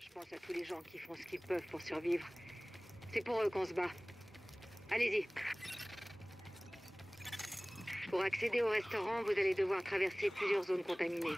je pense à tous les gens qui font ce qu'ils peuvent pour survivre. C'est pour eux qu'on se bat. Allez-y. Pour accéder au restaurant, vous allez devoir traverser plusieurs zones contaminées.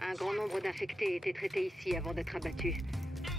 Un grand nombre d'infectés étaient traités ici avant d'être abattus.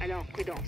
Alors, prudence.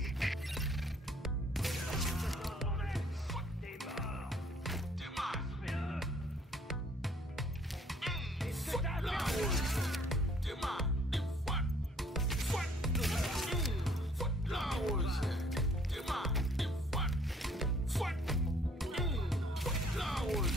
flowers.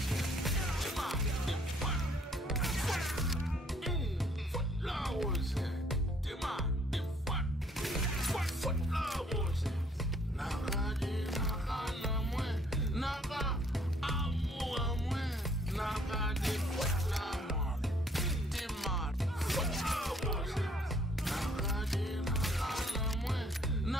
Flowers.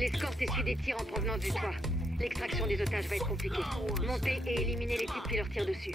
L'escorte essuie des tirs en provenance du toit. L'extraction des otages va être compliquée. Montez et éliminez les types qui leur tirent dessus.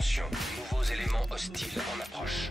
Attention, nouveaux éléments hostiles en approche.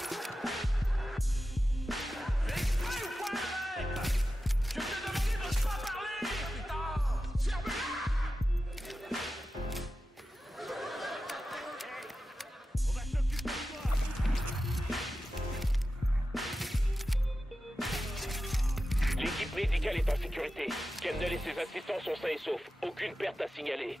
Médicale est en sécurité. Kendall et ses assistants sont sains et saufs. Aucune perte à signaler.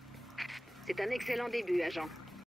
C'est un excellent début, agent.